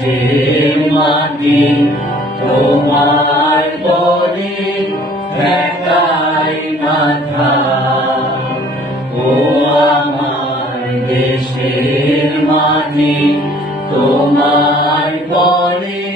দেশের মাটি তোমার বলে একাই মাথা ও আমার দেশের মাটি তোমার বলে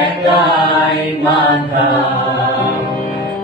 একাই মাথা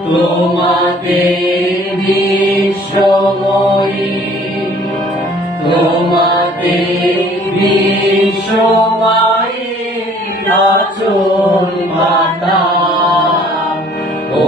তোমাদের বিশ্বময়ী আচল মাতা। ও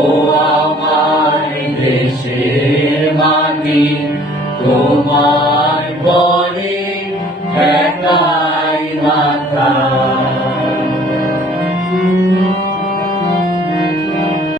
আমার দেশের মানি তোমার বলে একাই মাতা।